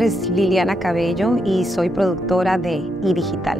nombre es Liliana Cabello y soy productora de iDigital.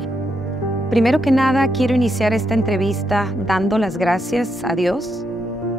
Primero que nada, quiero iniciar esta entrevista dando las gracias a Dios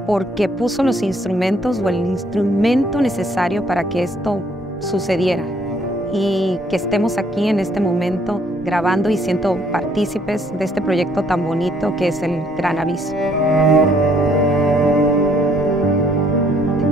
porque puso los instrumentos o el instrumento necesario para que esto sucediera y que estemos aquí en este momento grabando y siendo partícipes de este proyecto tan bonito que es el Gran Aviso.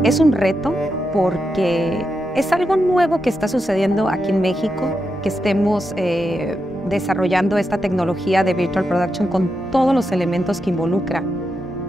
Es un reto porque es algo nuevo que está sucediendo aquí en México, que estemos eh, desarrollando esta tecnología de Virtual Production con todos los elementos que involucra.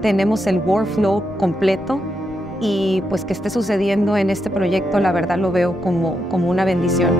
Tenemos el workflow completo y pues que esté sucediendo en este proyecto, la verdad lo veo como, como una bendición.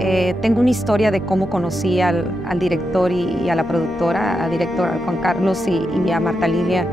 Eh, tengo una historia de cómo conocí al, director y, a la productora, al director Juan Carlos y, y a Marta Lilia.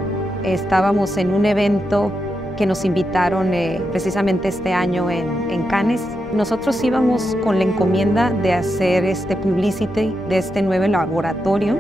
Estábamos en un evento que nos invitaron eh, precisamente este año en, en, Cannes. Nosotros íbamos con la encomienda de hacer este publicity de este nuevo laboratorio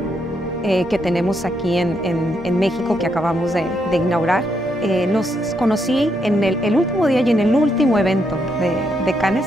eh, que tenemos aquí en, en, México que acabamos de, de inaugurar. Eh, los conocí en el, el, último día y en el último evento de, de Cannes.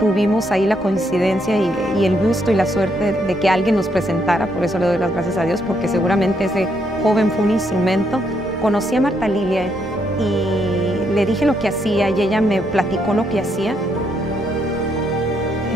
Tuvimos ahí la coincidencia y, y, el gusto y la suerte de que alguien nos presentara, por eso le doy las gracias a Dios, porque seguramente ese joven fue un instrumento. Conocí a Marta Lilia y le dije lo que hacía y ella me platicó lo que hacía.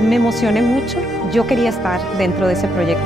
Me emocioné mucho, yo quería estar dentro de ese proyecto.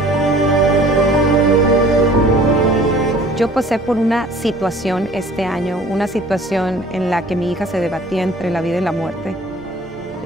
Yo pasé por una situación este año, una situación en la que mi hija se debatía entre la vida y la muerte.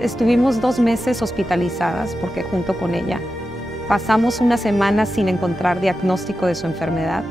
Estuvimos dos meses hospitalizadas porque junto con ella pasamos una semana sin encontrar diagnóstico de su enfermedad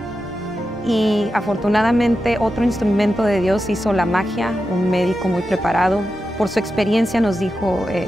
y afortunadamente otro instrumento de Dios hizo la magia, un médico muy preparado. Por su experiencia nos dijo eh,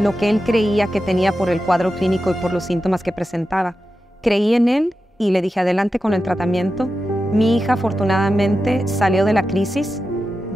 lo que él creía que tenía por el cuadro clínico y por los síntomas que presentaba. Creí en él y le dije adelante con el tratamiento. Mi hija afortunadamente salió de la crisis.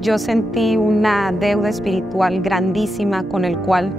Yo sentí una deuda espiritual grandísima con el cual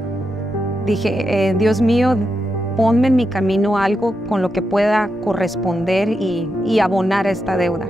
dije, eh, Dios mío, ponme en mi camino algo con lo que pueda corresponder y, abonar esta deuda.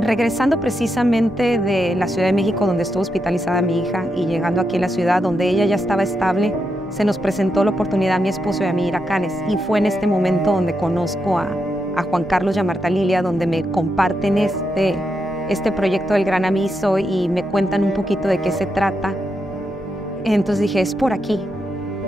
Regresando precisamente de la Ciudad de México, donde estuvo hospitalizada mi hija, y llegando aquí a la ciudad, donde ella ya estaba estable, se nos presentó la oportunidad a mi esposo y a mí ir a Canes. Y fue en este momento donde conozco a, Juan Carlos y a Marta Lilia, donde me comparten este, este proyecto del Gran Amiso y me cuentan un poquito de qué se trata. Entonces dije, es por aquí,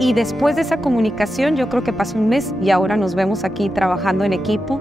y después de esa comunicación, yo creo que pasó un mes y ahora nos vemos aquí trabajando en equipo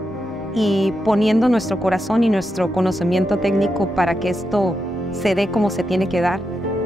y poniendo nuestro corazón y nuestro conocimiento técnico para que esto se dé como se tiene que dar.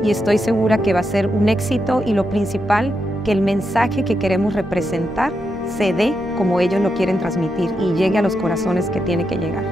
Y estoy segura que va a ser un éxito y lo principal, que el mensaje que queremos representar se dé como ellos lo quieren transmitir y llegue a los corazones que tiene que llegar.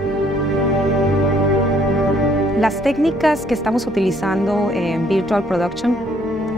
Las técnicas que estamos utilizando en Virtual Production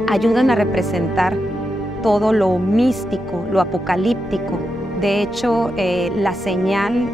ayudan a representar todo lo místico, lo apocalíptico. De hecho, eh, la señal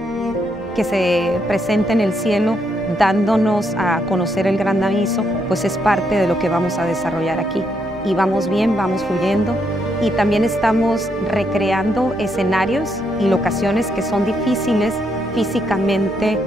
que se presenta en el cielo dándonos a conocer el gran aviso, pues es parte de lo que vamos a desarrollar aquí. Y vamos bien, vamos fluyendo y también estamos recreando escenarios y locaciones que son difíciles físicamente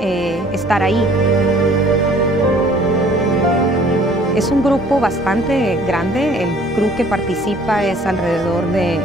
eh, estar ahí. Es un grupo bastante grande, el crew que participa es alrededor de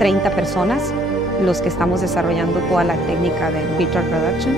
30 personas, los que estamos desarrollando toda la técnica de Virtual Production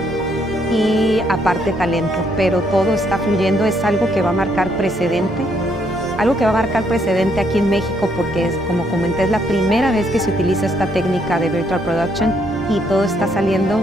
y aparte talento, pero todo está fluyendo, es algo que va a marcar precedente, algo que va a marcar precedente aquí en México porque es, como comenté, es la primera vez que se utiliza esta técnica de Virtual Production y todo está saliendo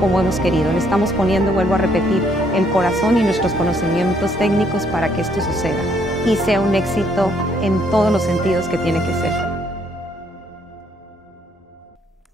como hemos querido. Le estamos poniendo, vuelvo a repetir, el corazón y nuestros conocimientos técnicos para que esto suceda y sea un éxito en todos los sentidos que tiene que ser.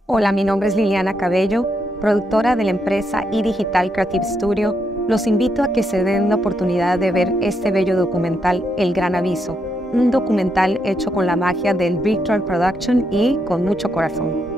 Hola, mi nombre es Liliana Cabello, productora de la empresa iDigital Creative Studio. Los invito a que se den la oportunidad de ver este bello documental El Gran Aviso, un documental hecho con la magia del Virtual Production y con mucho corazón.